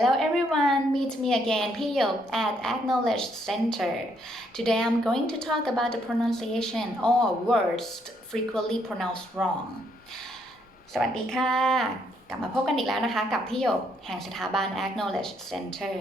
Hello everyone, meet me again, Piyok at Acknowledge Center. Today I'm going to talk about the pronunciation or words frequently pronounced wrong. สวัสดีค่ะ กลับมาพบกันอีกแล้วนะคะ กับพี่หยกแห่งสถาบัน Acknowledge Center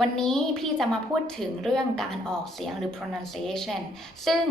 วันนี้พี่จะมาพูดถึงเรื่องการออกเสียงหรือ pronunciation ซึ่ง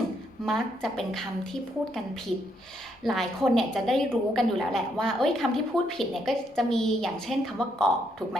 มักจะเป็นคำที่พูดกันผิด หลายคนเนี่ยจะได้รู้กันอยู่แล้วแหละว่า เอ้ยคำที่พูดผิดเนี่ยก็จะมีอย่างเช่นคำว่าเกาะถูกไหม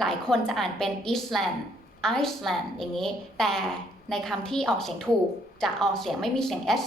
หลายคนจะอ่านเป็น Iceland Iceland อย่างนี้ แต่ในคำที่ออกเสียงถูกจะออกเสียงไม่มีเสียง s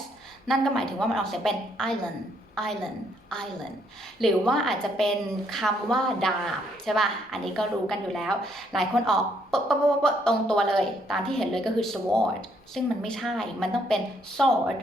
นั่นก็หมายถึงว่ามันออกเสียงเป็น island island island หรือว่าอาจจะเป็นคำว่าดาบใช่ป่ะ อันนี้ก็รู้กันอยู่แล้ว หลายคนออกปะปะปะปะตรงตัวเลย ตามที่เห็นเลยก็คือ sword ซึ่งมันไม่ใช่ มันต้องเป็น sword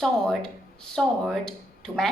sword sword ถูกไหม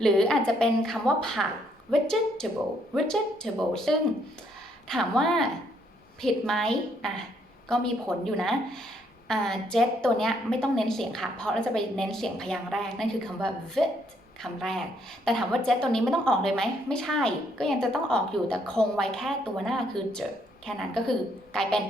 หรืออาจจะเป็นคำว่าผัก vegetable vegetable ซึ่งถามว่าผิดไหมอะ ก็มีผลอยู่นะอ่า jet ตัวเนี้ยไม่ต้องเน้นเสียงค่ะ เพราะเราจะไปเน้นเสียงพยางค์แรก นั่นคือคำว่า vet คำแรก แต่ถามว่า jet ตัวนี้ไม่ต้องออกเลยไหม ไม่ใช่ ก็ยังจะต้องออกอยู่แต่คงไว้แค่ตัวหน้าคือ j แค่นั้นก็คือกลายเป็น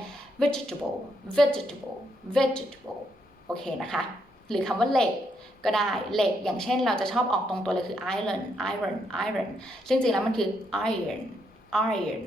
vegetable vegetable vegetable โอเคนะคะ หรือคำว่าเหล็กก็ได้เหล็กอย่างเช่นเราจะชอบออกตรงตัวเลยคือ iron iron iron ซึ่งจริงแล้วมันคือ iron iron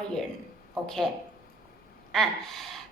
iron โอเค อะ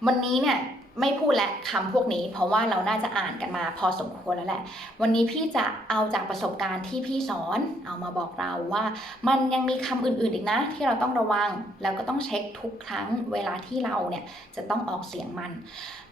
วันนี้เนี่ยไม่พูดและคำพวกนี้ เพราะว่าเราน่าจะอ่านกันมาพอสมควรแล้วแหละ วันนี้พี่จะเอาจากประสบการณ์ที่พี่สอนเอามาบอกเราว่า มันยังมีคำอื่นๆอีกนะ ที่เราต้องระวังแล้วก็ต้องเช็คทุกครั้งเวลาที่เราเนี่ยจะต้องออกเสียงมัน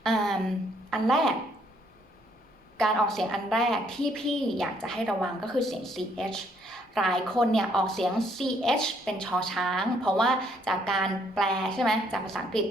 ออันแรก การออกเสียงอันแรกที่พี่อยากจะให้ระวังก็คือเสียง ch หลายคนเนี่ยออกเสียง ch เป็นชอช้าง เพราะว่าจากการแปลใช่ไหมจากภาษาอังกฤษ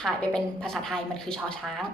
ถ่ายไปเป็นภาษาไทยมันคือชอช้าง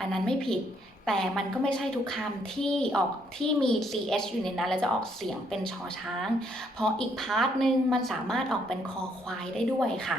อันนั้นไม่ผิด แต่มันก็ไม่ใช่ทุกคำที่ออกที่มี ch อยู่ในนั้นแล้วจะออกเสียงเป็นชอช้าง เพราะอีกพาร์ทหนึ่งมันสามารถออกเป็นคอควายได้ด้วยค่ะ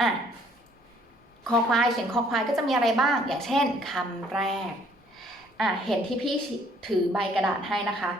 อะคอควายเสียงคอควายก็จะมีอะไรบ้าง อย่างเช่นคำแรกอะเห็นที่พี่ถือใบกระดาษให้นะคะ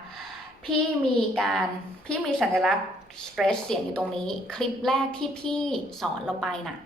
พี่มีการพี่มีสัญลักษณ์ stress เสียงอยู่ตรงนี้ คลิปแรกที่พี่สอนเราไปนะ่ะ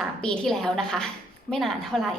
3 ปีที่แล้วนะคะ ไม่นานเท่าไหร่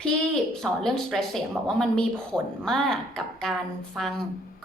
พี่สอนเรื่อง stress เสียงบอกว่ามันมีผลมากกับการฟัง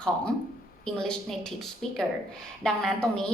ของ English native speaker ดังนั้นตรงนี้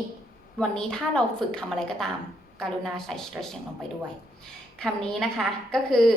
วันนี้ถ้าเราฝึกคำอะไรก็ตาม การุณาใส่ stress เสียงลงไปด้วยคำนี้นะคะก็คือ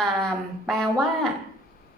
อแปลว่า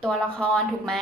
ตัวละครถูกไหม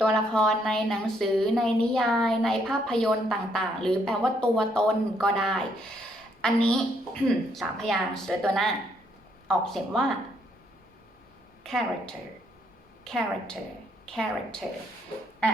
ตัวละครในหนังสือในนิยาย ในภาพยนตร์ต่างๆ หรือแปลว่าตัวตนก็ได้ อันนี้สามพยางค์เสือตัวหน้า ออกเสียงว่า character character character อะ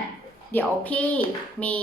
เดี๋ยวพี่มี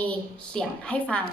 เสียงให้ฟัง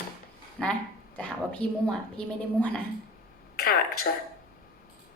นะ จะหาว่าพี่มั่ว พี่ไม่ได้มั่วนะ character,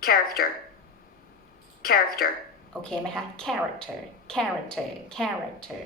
character, character, โอเคไหมคะ character character character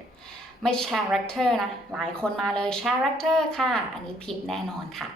ไม่ character นะ หลายคนมาเลย character ค่ะ อันนี้ผิดแน่นอนค่ะ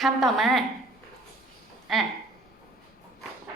คำต่อมา อะ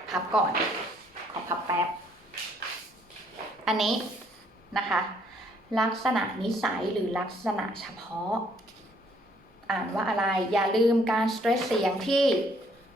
พับก่อน ขอพับแป๊บ อันนี้นะคะ ลักษณะนิสัยหรือลักษณะเฉพาะ อ่านว่าอะไร อย่าลืมการ stress เสียงที่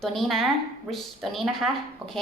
ตัวนี้นะ risk ตัวนี้นะคะ โอเค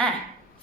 อะ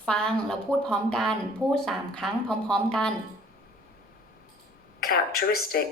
ฟังแล้วพูดพร้อมกัน พูด3ครั้งพร้อม ๆกัน characteristic,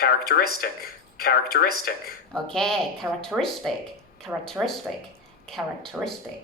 Characteristic. Characteristic. โอเค characteristic characteristic characteristic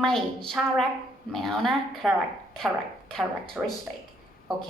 ไม่ชารักไม่เอานะ charac charac characteristic โอเค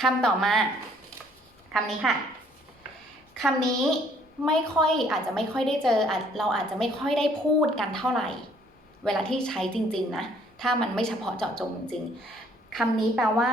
คำต่อมาคำนี้ค่ะคำนี้ไม่ค่อยอาจจะไม่ค่อยได้เจอเราอาจจะไม่ค่อยได้พูดกันเท่าไหร่ เวลาที่ใช้จริง ๆ นะ ถ้ามันไม่เฉพาะเจาะจงจริงๆคำนี้แปลว่า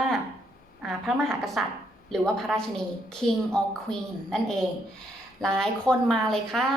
อ่าพระมหากษัตริย์ หรือว่าพระราชินี king or queen นั่นเอง หลายคนมาเลยค่ะ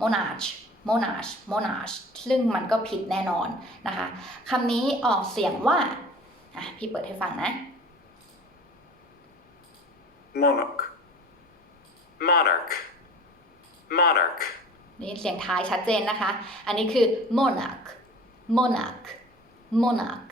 monarch monarch monarch ซึ่งมันก็ผิดแน่นอนนะคะคำนี้ออกเสียงว่าอะพี่เปิดให้ฟังนะ Monarch. Monarch. Monarch. นี่เสียงท้ายชัดเจนนะคะ อันนี้คือ monarch monarch monarch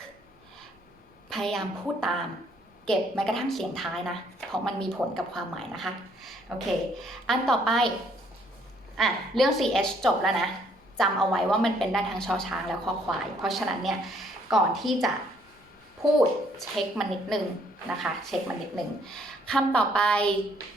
พยายามพูดตาม เก็บแม้กระทั่งเสียงท้ายนะ เพราะมันมีผลกับความหมายนะคะ โอเค อันต่อไป อะ เรื่อง ch จบแล้วนะจำเอาไว้ว่ามันเป็นได้ทั้งชอช้างและคอควาย เพราะฉะนั้นเนี่ย ก่อนที่จะพูดเช็คมันนิดนึงนะคะ เช็คมันนิดนึงคำต่อไป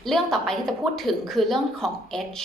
เรื่องต่อไปที่จะพูดถึงคือเรื่องของ h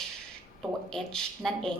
ตัว h นั่นเอง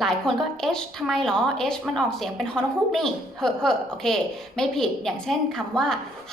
หลายคนก็ h ทำไมหรอ h มันออกเสียงเป็นฮอนฮุกนี่เฮ้อเฮ้อโอเค ไม่ผิดอย่างเช่นคำว่า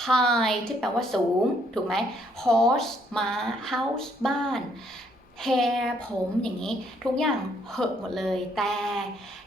high ที่แปลว่าสูง ถูกไหม horse ม้า house บ้าน hair ผมอย่างนี้ ทุกอย่างเหอะหมดเลย แต่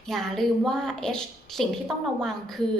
อย่าลืมว่า h สิ่งที่ต้องระวังคือ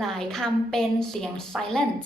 หลายคำเป็นเสียง silent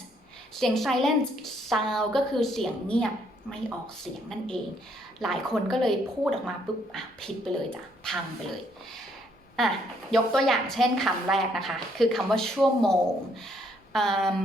เสียง silent sound ก็คือเสียงเงียบไม่ออกเสียงนั่นเอง หลายคนก็เลยพูดออกมาปุ๊บอะผิดไปเลยจ้ะพังไปเลยอะยกตัวอย่างเช่นคำแรกนะคะ คือคำว่าชั่วโมงอืม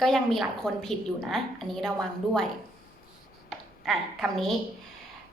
ก็ยังมีหลายคนผิดอยู่นะ อันนี้ระวังด้วยอะคำนี้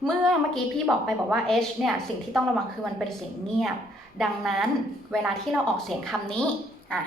เมื่อเมื่อกี้พี่บอกไปบอกว่า h เนี่ยสิ่งที่ต้องระวังคือมันเป็นเสียงเงียบ ดังนั้นเวลาที่เราออกเสียงคำนี้อะ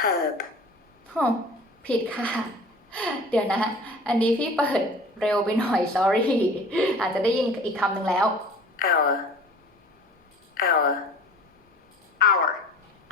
herb, ฮะผิดค่ะ เดี๋ยวนะ อันนี้พี่เปิดเร็วไปหน่อย sorry อาจจะได้ยินอีกคำหนึ่งแล้ว hour, hour, hour,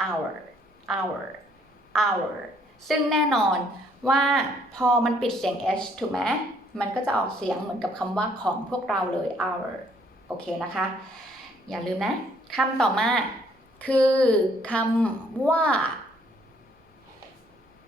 hour hour hour ซึ่งแน่นอนว่าพอมันปิดเสียง h ถูกไหมมันก็จะออกเสียงเหมือนกับคำว่าของพวกเราเลย hour โอเคนะคะ อย่าลืมนะคำต่อมาคือคำว่า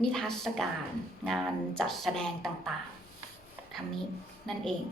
นิทรรศการ งานจัดแสดงต่างๆคำนี้นั่นเอง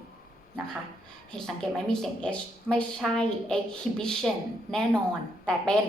นะคะเห็นสังเกตไหมมีเสียง h ไม่ใช่ exhibition แน่นอน แต่เป็น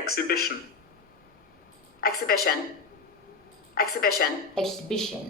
exhibition, exhibition, exhibition, exhibition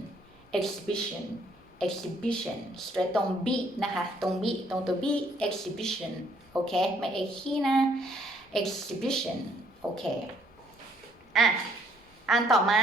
exhibition exhibition straight ตรง b นะคะ ตรง b ตรงตัว b exhibition โอเค ไม่เอกขี้นะ exhibition โอเค อะ อันต่อมา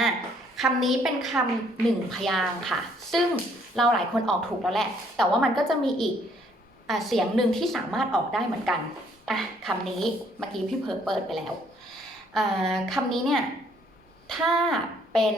คำนี้เป็นคำหนึ่งพยางค์ค่ะ ซึ่งเราหลายคนออกถูกแล้วแหละ แต่ว่ามันก็จะมีอีกอเสียงหนึ่งที่สามารถออกได้เหมือนกันอะคำนี้เมื่อกี้พี่เพิร์เปิดไปแล้วคำนี้เนี่ยถ้าเป็น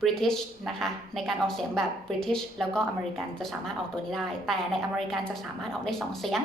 British นะคะ ในการออกเสียงแบบ British แล้วก็อเมริกันจะสามารถออกตัวนี้ได้ แต่ในอเมริกันจะสามารถออกได้สองเสียง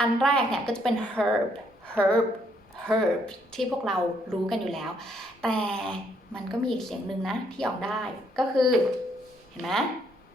อันแรกเนี่ยก็จะเป็น herb herb herb ที่พวกเรารู้กันอยู่แล้ว แต่มันก็มีอีกเสียงหนึ่งนะที่ออกได้ก็คือเห็นไหม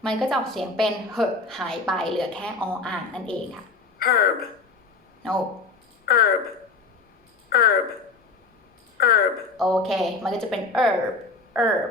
มันก็จะออกเสียงเป็น herb หายไปเหลือแค่ออ่างนั่นเองค่ะ herb, no herb, herb, herb, โอเค มันก็จะเป็น herb herb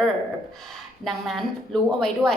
herb ดังนั้นรู้เอาไว้ด้วย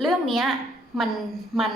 เรื่องเนี้ย มันมัน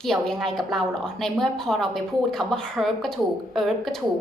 เกี่ยวยังไงกับเราเหรอ ในเมื่อพอเราไปพูดคำว่า herb ก็ถูก herb ก็ถูก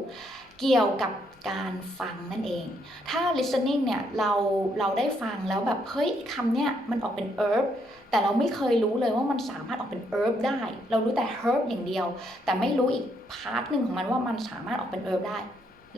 เกี่ยวกับการฟังนั่นเอง ถ้า listening เนี่ยเราเราได้ฟังแล้วแบบเฮ้ยคำเนี้ยมันออกเป็น herb แต่เราไม่เคยรู้เลยว่ามันสามารถออกเป็น herb ได้ เรารู้แต่ herb อย่างเดียว แต่ไม่รู้อีกพาร์ทหนึ่งของมันว่ามันสามารถออกเป็น herb ได้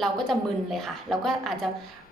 เราก็จะมึนเลยค่ะ เราก็อาจจะ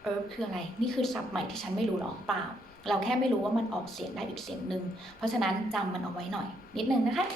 herb คืออะไร นี่คือศัพท์ใหม่ที่ฉันไม่รู้หรอเปล่า เราแค่ไม่รู้ว่ามันออกเสียงได้อีกเสียงหนึ่ง เพราะฉะนั้นจำมันเอาไว้หน่อย นิดนึงนะคะ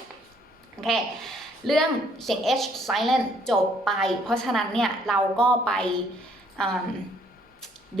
โอเค เรื่องเสียง h silent จบไป เพราะฉะนั้นเนี่ยเราก็ไป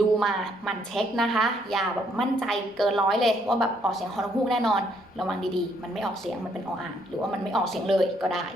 ดูมาหมันเช็คนะคะ อย่าแบบมั่นใจเกินร้อยเลย ว่าแบบออกเสียงฮอนฮูกแน่นอน ระวังดีๆ มันไม่ออกเสียงมันเป็นออ่าง หรือว่ามันไม่ออกเสียงเลยก็ได้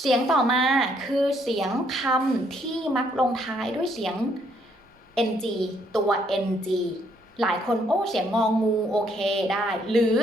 เสียงต่อมาคือเสียงคำที่มักลงท้ายด้วยเสียง ng ตัว ng หลายคนโอ้เสียงงองูโอเคได้ หรือ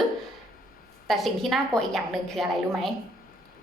แต่สิ่งที่น่ากลัวอีกอย่างหนึ่งคืออะไรรู้ไหม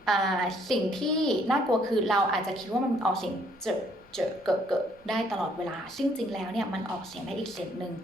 อ่าสิ่งที่น่ากลัวคือเราอาจจะคิดว่ามันออกเสียงเจอเจอเกิดเกิดได้ตลอดเวลา ซึ่งจริงแล้วเนี่ยมันออกเสียงได้อีกเสียงหนึ่ง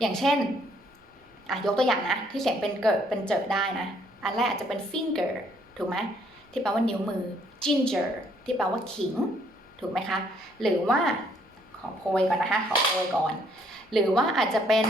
อย่างเช่นอะยกตัวอย่างนะที่เสียงเป็นเกิดเป็นเจอได้นะ อันแรกอาจจะเป็น finger ถูกไหมที่แปลว่านิ้วมือ ginger ที่แปลว่าขิง ถูกไหมคะ หรือว่าขอโพยก่อนนะคะขอโพยก่อน หรือว่าอาจจะเป็น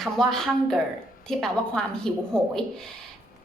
คำว่า hunger ที่แปลว่าความหิวโหย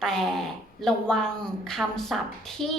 แต่ระวังคำศัพท์ที่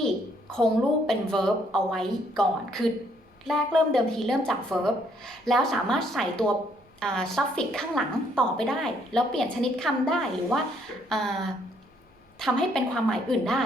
คงรูปเป็น verb เอาไว้ก่อน คือแรกเริ่มเดิมทีเริ่มจาก verb แล้วสามารถใส่ตัว suffix ข้างหลังต่อไปได้ แล้วเปลี่ยนชนิดคำได้หรือว่าทำให้เป็นความหมายอื่นได้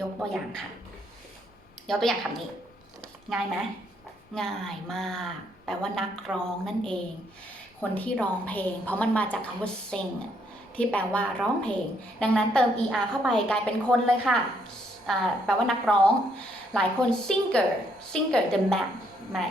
ยกตัวอย่างค่ะ ยกตัวอย่างคำนี้ ง่ายไหมง่ายมาก แปลว่านักร้องนั่นเอง คนที่ร้องเพลง เพราะมันมาจากคำว่า sing ที่แปลว่าร้องเพลง ดังนั้นเติม er เข้าไปกลายเป็นคนเลยค่ะ แปลว่านักร้อง หลายคน singer singer the man ไม่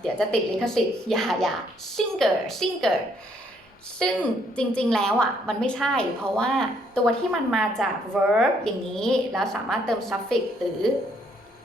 เดี๋ยวจะติดลิขสิทธิ์อย่าอย่า singer singer ซึ่งจริงๆ แล้วอะมันไม่ใช่ เพราะว่าตัวที่มันมาจาก verb อย่างนี้ แล้วสามารถเติม suffix หรือ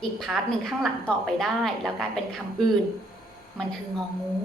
อีกพาร์ทหนึ่งข้างหลังต่อไปได้ แล้วกลายเป็นคำอื่น มันคืององู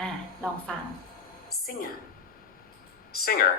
อะ ลองฟัง singer, singer,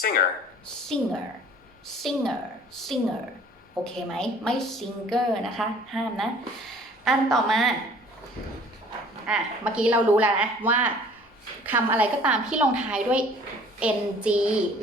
singer, singer singer singer โอเคไหม ไม่ singer นะคะ ห้ามนะ อันต่อมา อะ เมื่อกี้เรารู้แล้วนะว่าคำอะไรก็ตามที่ลงท้ายด้วย ng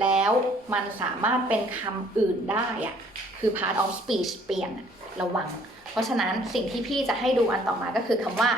แล้วมันสามารถเป็นคำอื่นได้อะคือ part of speech เปลี่ยนอะระวัง เพราะฉะนั้นสิ่งที่พี่จะให้ดูอันต่อมาก็คือคำว่า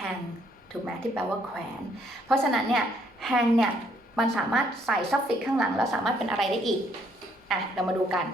hang ถูกไหมที่แปลว่าแขวน เพราะฉะนั้นเนี่ย hang เนี่ยมันสามารถใส่ suffix ข้างหลัง แล้วสามารถเป็นอะไรได้อีก อะ เรามาดูกัน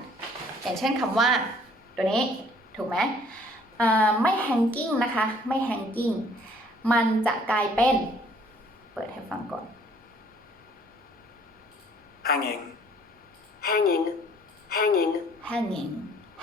อย่างเช่นคำว่า ตัวนี้ ถูกไหมอ่าไม่ hanging นะคะ ไม่ hanging มันจะกลายเป็น เปิดให้ฟังก่อน hanging, hanging, hanging, hanging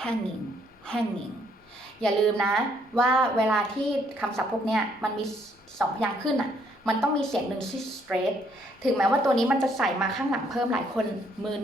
hanging hanging อย่าลืมนะว่าเวลาที่คำศัพท์พวกเนี้ยมันมีสองพยางค์ขึ้นอะ มันต้องมีเสียงหนึ่งที่ straight ถึงแม้ว่าตัวนี้มันจะใส่มาข้างหลังเพิ่มหลายคนมึน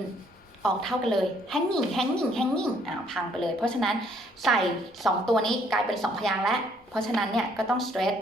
ออกเท่ากันเลย hanging hanging hanging อ้าวพังไปเลย เพราะฉะนั้นใส่ 2 ตัวนี้กลายเป็น 2 พยางค์แล้ว เพราะฉะนั้นเนี่ยก็ต้อง straight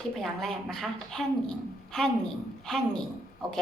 ที่พยางค์แรกนะคะ hanging hanging hanging โอเค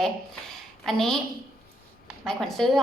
อันนี้ไม้แขวนเสื้อ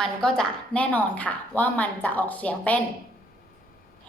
มันก็จะแน่นอนค่ะ ว่ามันจะออกเสียงเป็น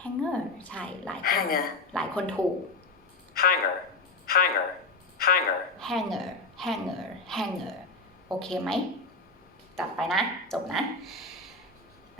hanger ใช่หลายคน hanger, หลายคนถูก hanger, hanger, hanger, hanger hanger hanger โอเคไหมตัดไปนะ จบนะ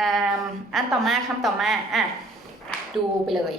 อ่าอันต่อมาคำต่อมาอะดูไปเลย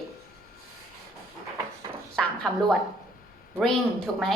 สามคำรวด ring ถูกไหม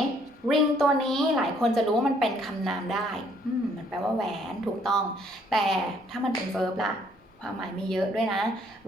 ring ตัวนี้หลายคนจะรู้ว่ามันเป็นคำนามได้อืมมันแปลว่าแหวนถูกต้อง แต่ถ้ามันเป็น verb ล่ะ ความหมายมีเยอะด้วยนะ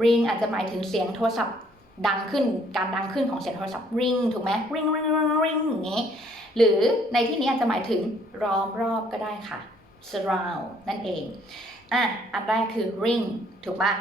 ring อาจจะหมายถึงเสียงโทรศัพท์ดังขึ้น การดังขึ้นของเสียงโทรศัพท์ ring ถูกไหม ring ring ring ring อย่างนี้ หรือในที่นี้อาจจะหมายถึงล้อมรอบก็ได้ค่ะ surround นั่นเอง อะ อันแรกคือ ring ถูกปะ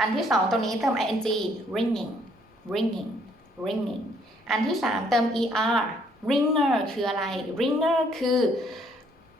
อันที่สองตรงนี้เติม ing ringing ringing ringing อันที่สามเติม er ringer คืออะไร ringer คือ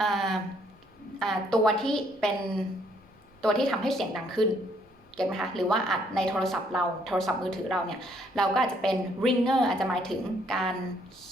อ่าอ่าตัวที่เป็น ตัวที่ทำให้เสียงดังขึ้นเก็ตไหมคะหรือว่าอาจในโทรศัพท์เราโทรศัพท์มือถือเราเนี่ยเราก็อาจจะเป็น ringer อาจจะหมายถึงการ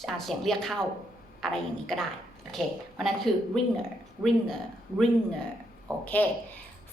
อ่าเสียงเรียกเข้าอะไรอย่างนี้ก็ได้โอเคเพราะนั้นคือ ringer ringer ringer โอเค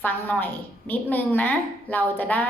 ฟังหน่อยนิดนึงนะ เราจะได้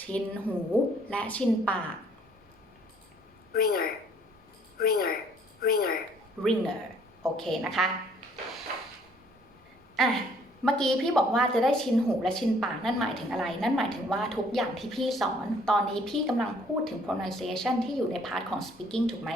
ชินหูและชินปาก ringer, ringer, ringer, ringer โอเคนะคะอะ เมื่อกี้พี่บอกว่าจะได้ชินหูและชินปากนั่นหมายถึงอะไร นั่นหมายถึงว่าทุกอย่างที่พี่สอน ตอนนี้พี่กำลังพูดถึง pronunciation ที่อยู่ในพาร์ทของ speaking ถูกไหม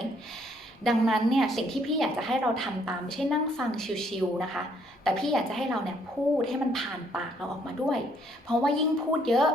ดังนั้นเนี่ยสิ่งที่พี่อยากจะให้เราทำตามไม่ใช่นั่งฟังชิวๆนะคะ แต่พี่อยากจะให้เราเนี่ยพูดให้มันผ่านปากเราออกมาด้วย เพราะว่ายิ่งพูดเยอะ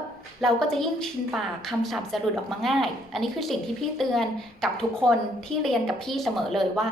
เราก็จะยิ่งชินปากคำศัพท์จะหลุดออกมาง่าย อันนี้คือสิ่งที่พี่เตือนกับทุกคนที่เรียนกับพี่เสมอเลยว่า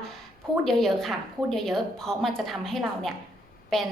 พูดเยอะๆค่ะ พูดเยอะๆ เพราะมันจะทำให้เราเนี่ยเป็น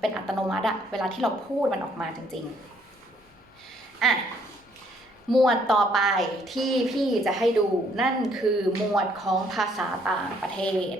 เป็นอัตโนมัติอะเวลาที่เราพูดมันออกมาจริงๆอะหมวดต่อไปที่พี่จะให้ดูนั่นคือหมวดของภาษาต่างประเทศ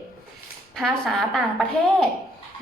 ภาษาต่างประเทศ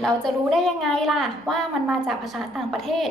เราจะรู้ได้ยังไงล่ะ ว่ามันมาจากภาษาต่างประเทศ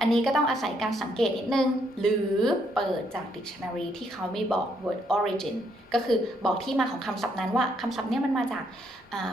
อันนี้ก็ต้องอาศัยการสังเกตนิดนึง หรือเปิดจาก dictionary ที่เขาไม่บอก word origin ก็คือบอกที่มาของคำศัพท์นั้นว่าคำศัพท์นี้มันมาจาก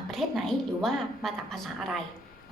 ประเทศไหนหรือว่ามาจากภาษาอะไร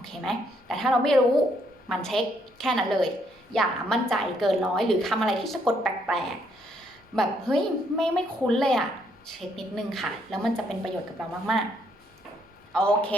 เคไหมแต่ถ้าเราไม่รู้มันเช็คแค่นั้นเลย อย่ามั่นใจเกินร้อยหรือทำอะไรที่สะกดแปลกๆแบบเฮ้ยไม่ไม่คุ้นเลยอะเช็คนิดนึงค่ะ แล้วมันจะเป็นประโยชน์กับเรามากๆ โอเค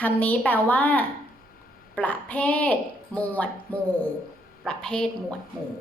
คำนี้แปลว่า ประเภท หมวดหมู่ ประเภทหมวดหมู่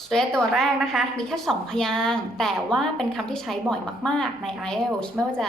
สเตรทตัวแรกนะคะ มีแค่สองพยางค์แต่ว่าเป็นคำที่ใช้บ่อยมาก ๆ ใน IELTS ไม่ว่าจะ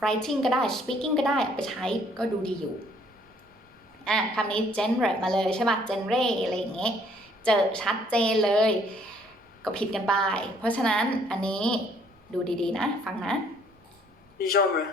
writing ก็ได้ speaking ก็ได้เอาไปใช้ก็ดูดีอยู่อะคำนี้ genre มาเลยใช่ป่ะ genre อะไรอย่างเงี้ยเจอชัดเจนเลย ก็ผิดกันไป เพราะฉะนั้นอันนี้ดูดีๆนะ ฟังนะ genre,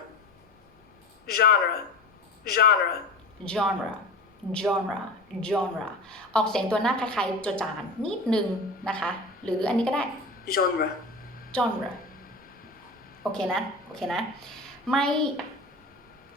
genre, genre, genre genre genre ออกเสียงตัวหน้าคล้ายๆจจานนิดนึงนะคะ หรืออันนี้ก็ได้ genre, genre โอเคนะ โอเคนะ ไม่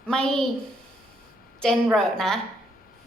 ไม่ genre นะ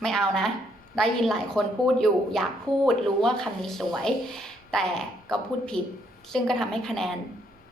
ไม่เอานะ ได้ยินหลายคนพูดอยู่ อยากพูดรู้ว่าคำนี้สวย แต่ก็พูดผิด ซึ่งก็ทำให้คะแนน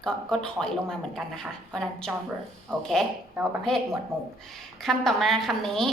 ก็ก็ถอยลงมาเหมือนกันนะคะ เพราะนั้น genre โอเคแปลว่าประเภทหมวดหมู่คำต่อมาคำนี้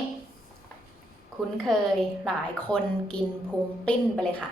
คุ้นเคยหลายคนกินพุงปิ้นไปเลยค่ะ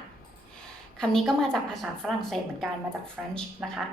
คำนี้ก็มาจากภาษาฝรั่งเศสเหมือนกันมาจาก French นะคะ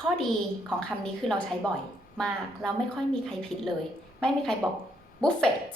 ข้อดีของคำนี้คือเราใช้บ่อยมากแล้วไม่ค่อยมีใครผิดเลย ไม่มีใครบอก buffet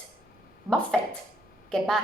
buffet เก็ตปะ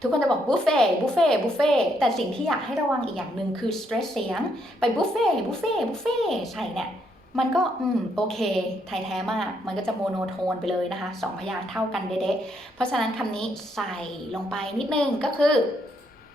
ทุกคนจะบอก buffet buffet buffet แต่สิ่งที่อยากให้ระวังอีกอย่างหนึ่งคือ stress เสียง ไป buffet buffet buffet ใช่เนี่ยมันก็อืมโอเคไทยแท้มาก มันก็จะโมโนโทนไปเลยนะคะสองพยางค์เท่ากันเด๊ะเพราะฉะนั้นคำนี้ใส่ลงไปนิดนึงก็คือ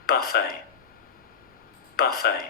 buffet, buffet, buffet,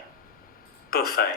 buffet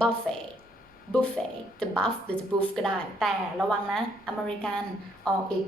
buffet buffet จะ buff หรือจะ buff ก็ได้ แต่ระวังนะ อเมริกันออกอีก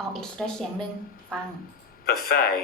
ออกอีก stress เสียงหนึ่งฟัง buffet,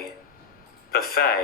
buffet,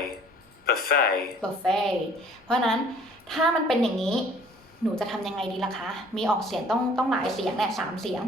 buffet, buffet เพราะฉะนั้นถ้ามันเป็นอย่างนี้หนูจะทำยังไงดีล่ะคะ มีออกเสียงต้องต้องหลายเสียงเนี่ยสามเสียง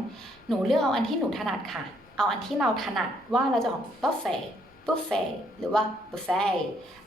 หนูเลือกเอาอันที่หนูถนัดค่ะ เอาอันที่เราถนัดว่าเราจะออก buffet buffet หรือว่า buffet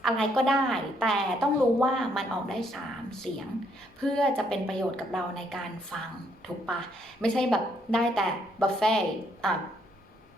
อะไรก็ได้ แต่ต้องรู้ว่ามันออกได้สามเสียง เพื่อจะเป็นประโยชน์กับเราในการฟังถูกปะไม่ใช่แบบได้แต่ buffet อะ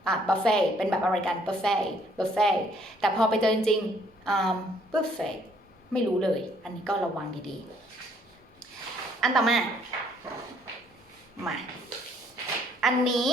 อะ buffet เป็นแบบอะไรกัน buffet buffet แต่พอไปเจอจริงๆอ่า buffet ไม่รู้เลย อันนี้ก็ระวังดีๆ อันต่อมามา อันนี้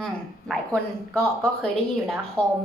อืมหลายคนก็ก็เคยได้ยินอยู่นะ home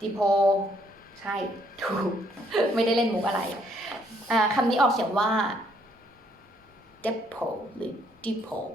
depot ใช่ ถูก ไม่ได้เล่นมุกอะไร อ่าคำนี้ออกเสียงว่า depot หรือ depot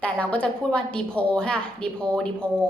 แต่เราก็จะพูดว่า depot ค่ะ depot depot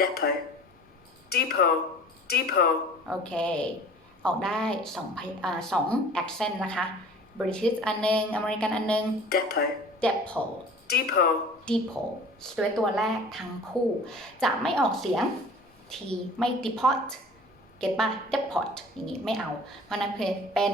depot, depot, depot, โอเค ออกได้สองพยอ่าสอง accent นะคะ British อันหนึง อเมริกันอันหนึง depot, depot depot, depot ด้วยตัวแรกทั้งคู่ จะไม่ออกเสียง t ไม่ depot เก็ตป่ะ depot อย่างนี้ไม่เอา เพราะฉะนั้นคือเป็น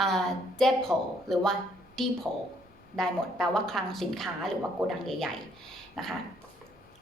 อ่า depot หรือว่า depot ได้หมด แปลว่าคลังสินค้าหรือว่าโกดังใหญ่ๆ นะคะ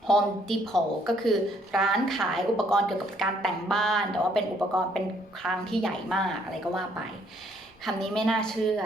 Home Depot ก็คือร้านขายอุปกรณ์เกี่ยวกับการแต่งบ้าน แต่ว่าเป็นอุปกรณ์เป็นคลังที่ใหญ่มากอะไรก็ว่าไปคำนี้ไม่น่าเชื่อ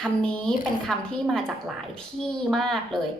คำนี้เป็นคำที่มาจากหลายที่มากเลย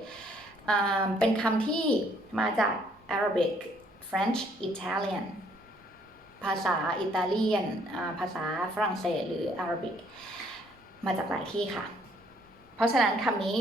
เป็นคำที่มาจาก Arabic French Italian ภาษาอิตาเลียน ภาษาฝรั่งเศสหรือ Arabic มาจากหลายที่ค่ะ เพราะฉะนั้นคำนี้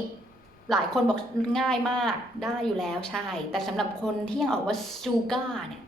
หลายคนบอกง่ายมากได้อยู่แล้วใช่ แต่สำหรับคนที่ยังออกว่าซูกาเนี่ย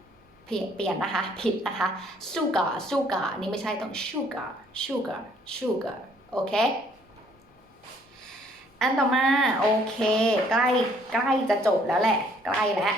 เปลี่ยนเปลี่ยนนะคะ ผิดนะคะซูกาซูกานี่ไม่ใช่ต้องชูกาชูกาชูกาโอเค อันต่อมาโอเค ใกล้ใกล้จะจบแล้วแหละ ใกล้แล้ว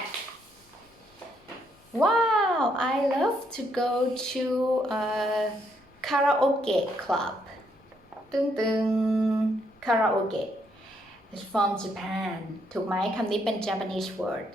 Wow I love to go to a karaoke club ตึงตึงคาราโอเกะ is from Japan ถูกไหมคำนี้เป็น Japanese word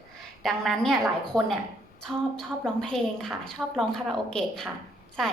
ดังนั้นเนี่ยหลายคนเนี่ยชอบชอบร้องเพลงค่ะ ชอบร้องคาราโอเกะค่ะ ใช่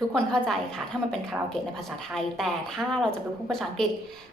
ทุกคนเข้าใจค่ะ ถ้ามันเป็นคาราโอเกะในภาษาไทย แต่ถ้าเราจะไปพูดภาษาอังกฤษ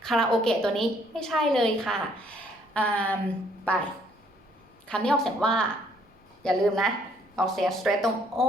คาราโอเกะตัวนี้ไม่ใช่เลยค่ะอืมไปคำนี้ออกเสียงว่า อย่าลืมนะ ออกเสียง straight ตรงโอ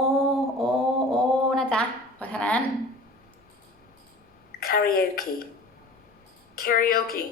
โอโอนะจ๊ะ เพราะฉะนั้น karaoke, karaoke,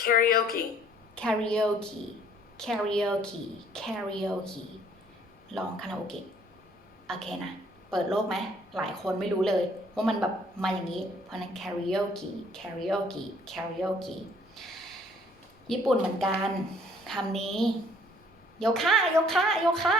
karaoke, karaoke karaoke karaoke ลองคาราโอเกะโอเคนะ เปิดโลกไหมหลายคนไม่รู้เลย ว่ามันแบบมาอย่างนี้ เพราะฉะนั้น karaoke karaoke karaoke ญี่ปุ่นเหมือนกันคำนี้โยคะโยคะโยคะ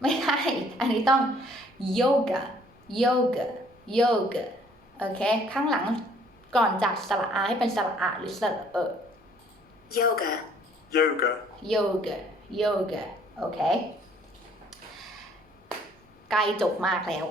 ไม่ใช่อันนี้ต้อง yoga yoga yoga โอเค ข้างหลังก่อนจากสระอาให้เป็นสระอะหรือสระเออ yoga, yoga, yoga yoga โอเคใกล้จบมากแล้ว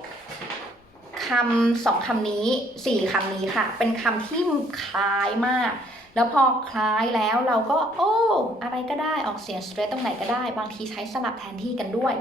คำสองคำนี้สี่คำนี้ค่ะ เป็นคำที่คล้ายมาก แล้วพอคล้ายแล้วเราก็ โอ้ อะไรก็ได้ออกเสียงสเตรทตรงไหนก็ได้ บางทีใช้สลับแทนที่กันด้วย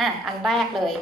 อะ อันแรกเลย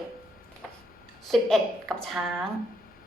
11กับช้าง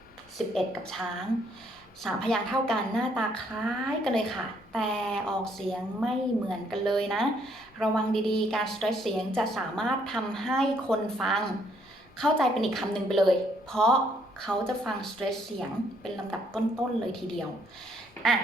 11กับช้างสามพยางเท่ากันหน้าตาคล้ายกันเลยค่ะ แต่ออกเสียงไม่เหมือนกันเลยนะ ระวังดีๆ การสเตรทเสียงจะสามารถทำให้คนฟัง เข้าใจเป็นอีกคำหนึ่งไปเลย เพราะเขาจะฟังสเตรทเสียงเป็นลำดับต้นๆเลยทีเดียวอะ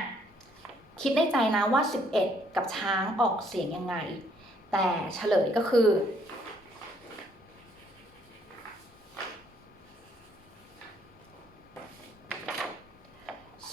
คิดในใจนะว่า 11 กับช้างออกเสียงยังไง แต่เฉลยก็คือ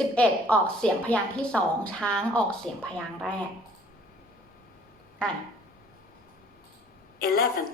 11 ออกเสียงพยางค์ที่สองช้างออกเสียงพยางค์แรกอะ eleven,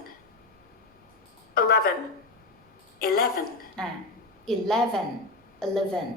11, eleven, อะ eleven eleven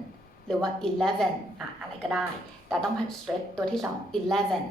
หรือว่า eleven อะอะไรก็ได้ แต่ต้อง stress ตัวที่สอง eleven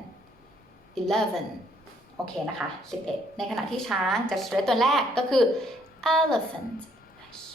eleven โอเคนะคะ 11 ในขณะที่ช้างจะ stress ตัวแรกก็คือ elephant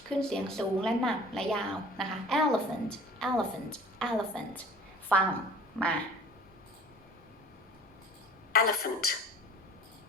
ขึ้นเสียงสูงและหนักและยาวนะคะ elephant elephant elephant ฟังมา elephant,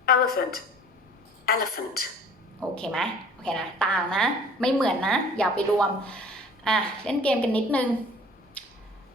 elephant, elephant, โอเคไหมโอเคนะต่างนะ ไม่เหมือนนะ อย่าไปรวมอะเล่นเกมกันนิดนึง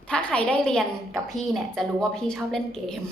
ถ้าใครได้เรียนกับพี่เนี่ย จะรู้ว่าพี่ชอบเล่นเกม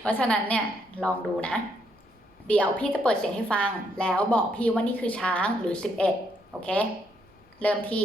เพราะฉะนั้นเนี่ยลองดูนะ เดี๋ยวพี่จะเปิดเสียงให้ฟัง แล้วบอกพี่ว่านี่คือช้างหรือ 11 โอเค เริ่มที่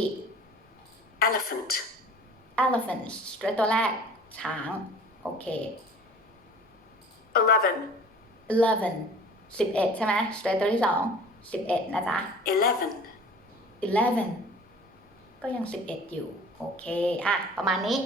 elephant, elephant สเตรทตัวแรก ช้าง โอเค 11, 11 11ใช่ไหมสเตรทตัวที่ สอง11นะจ๊ะ eleven, 11ก็ยัง11อยู่ โอเค อะ ประมาณนี้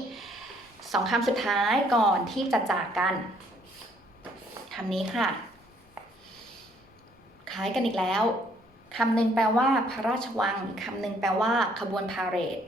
สองคำสุดท้ายก่อนที่จะจากกันคำนี้ค่ะ คล้ายกันอีกแล้วคำหนึ่งแปลว่าพระราชวังอีกคำหนึ่งแปลว่า ขบวนพาเหรด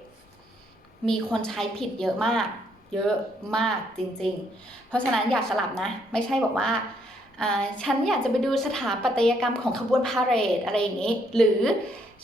มีคนใช้ผิดเยอะมาก เยอะมากจริง ๆ เพราะฉะนั้นอย่าสลับนะ ไม่ใช่บอกว่าอ่า ฉันอยากจะไปดูสถาปัตยกรรมของขบวนพาเหรดอะไรอย่างนี้ หรือ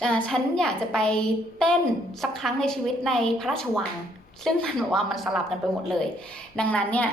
อฉันอยากจะไปเต้นสักครั้งในชีวิตในพระราชวัง ซึ่งมันบอกว่ามันสลับกันไปหมดเลย ดังนั้นเนี่ย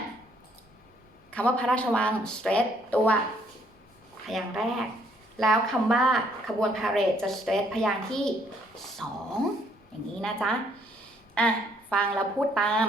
คำว่าพระราชวัง straight ตัวพยางแรก แล้วคำว่าขบวนพาเหรดจะ straight พยางที่สองอย่างนี้นะจ๊ะ อะ ฟังแล้วพูดตาม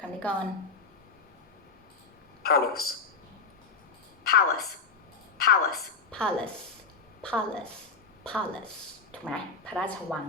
คำนี้ก่อน palace, palace, palace, palace palace palace ถูกไหมพระราชวัง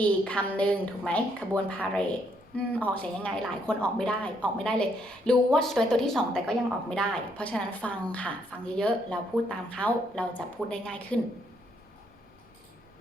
อีกคำหนึ่งถูกไหมขบวนพาเหรดอืมออกเสียงยังไงหลายคนออกไม่ได้ออกไม่ได้เลย รู้ว่าสเตรตัวที่สองแต่ก็ยังออกไม่ได้ เพราะฉะนั้นฟังค่ะ ฟังเยอะๆแล้วพูดตามเขาเราจะพูดได้ง่ายขึ้น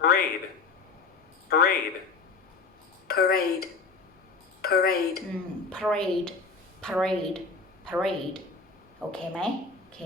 parade, parade, parade, parade, อืม parade parade parade โอเคไหมโอเค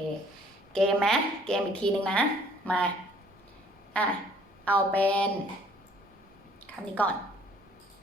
เกมไหมเกมอีกทีหนึ่งนะ มา อะ เอาเป็นคำนี้ก่อน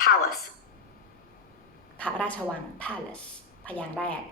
palace, พระราชวัง palace พยางค์แรก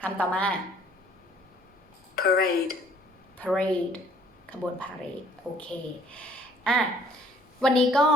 คำต่อมา parade, parade ขบวนพาเหรดโอเค อะ วันนี้ก็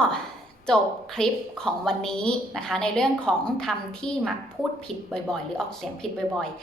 จบคลิปของวันนี้นะคะ ในเรื่องของคำที่มักพูดผิดบ่อยๆ หรือออกเสียงผิดบ่อยๆ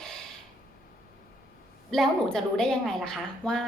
แล้วหนูจะรู้ได้ยังไงล่ะคะ ว่า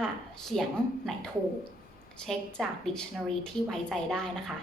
เสียงไหนถูก เช็คจาก dictionary ที่ไว้ใจได้นะคะ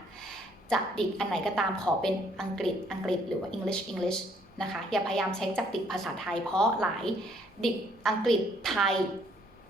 จะดิกอันไหนก็ตามขอเป็นอังกฤษอังกฤษหรือว่า English English นะคะ อย่าพยายามเช็คจากดิกภาษาไทย เพราะหลายดิกอังกฤษไทย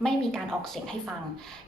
ไม่มีการออกเสียงให้ฟัง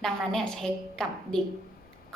ดังนั้นเนี่ยเช็คกับดิก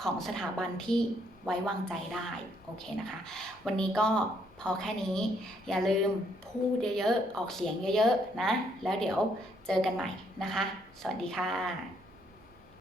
ของสถาบันที่ไว้วางใจได้ โอเคนะคะ วันนี้ก็ พอแค่นี้อย่าลืมพูดเยอะๆ ออกเสียงเยอะๆ นะ แล้วเดี๋ยวเจอกันใหม่นะคะ สวัสดีค่ะ